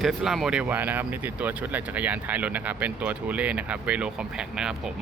เทสลาโมเดลวนะครับนี่ติดตัวชุดแหลกจักรยานท้ายรถนะครับ เป็นตัวทูเล่นะครับเวโ o คอมแพ t นะครับผม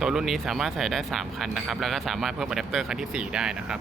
ตัวรุ่นนี้สามารถใส่ได้ 3 คันนะครับ แล้วก็สามารถเพิ่มอะแดปเตอร์คันที่ 4 ได้นะครับ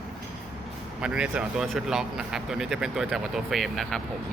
มาดูในส่วนของตัวชุดล็อกนะครับ ตัวนี้จะเป็นตัวจับกับตัวเฟรมนะครับผม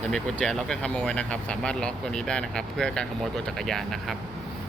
จะมีกุญแจล็อกกันขโมยนะครับ สามารถล็อกตัวนี้ได้นะครับ เพื่อการขโมยตัวจักรยานนะครับ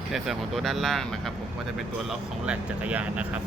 ในส่วนของตัวด้านล่างนะครับ ผมก็จะเป็นตัวล็อกของแหลกจักรยานนะครับ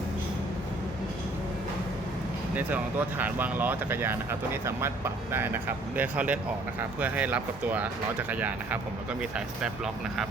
ในส่วนของตัวฐานวางล้อจักรยานนะครับ ตัวนี้สามารถปรับได้นะครับเลื่อนเข้าเลื่อนออกนะครับ เพื่อให้รับกับตัวล้อจักรยานนะครับ ผมแล้วก็มีสายสเตปล็อกนะครับ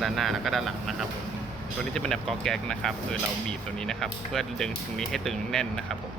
ด้านหน้าแล้วก็ด้านหลังนะครับผมตัวนี้จะเป็นแบบกอแก๊กนะครับคือเราบีบตัวนี้นะครับ เพื่อดึงตรงนี้ให้ตึงแน่นนะครับผม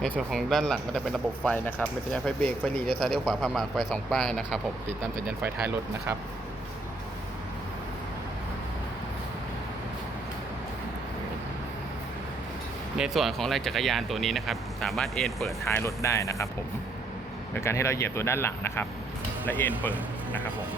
ในส่วนของด้านหลังก็จะเป็นระบบไฟนะครับมีสัญญาณไฟเบรกไฟหลีและซ้ายเลี้ยวขวาผ่าหมากไฟสองป้ายนะครับผมติดตามสัญญาณไฟท้ายรถนะครับ ในส่วนของแรงจักรยานตัวนี้นะครับ สามารถเอ็นเปิดท้ายรถได้นะครับ ผมโดยการให้เราเหยียบตัวด้านหลังนะครับ และเอ็นเปิดนะครับผม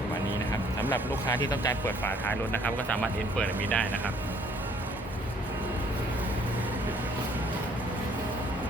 ประมาณนี้นะครับสำหรับลูกค้าที่ต้องการเปิดฝาท้ายรถนะครับ ก็สามารถเอ็นเปิดแบบนี้ได้นะครับ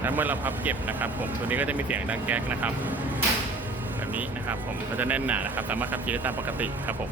แล้วเมื่อเราพับเก็บนะครับ ผมตัวนี้ก็จะมีเสียงดังแก๊กนะครับ แบบนี้นะครับ ผมก็จะแน่นหนานะครับ สามารถขับขี่ได้ตามปกติครับผม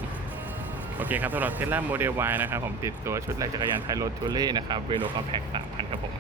โอเคครับสำหรับเทสลาโมเดล Y นะครับ ผมติดตัวชุดแรงจักรยานไทยรถทูเล่นะครับเวโรคอมแพค3,000 ครับผม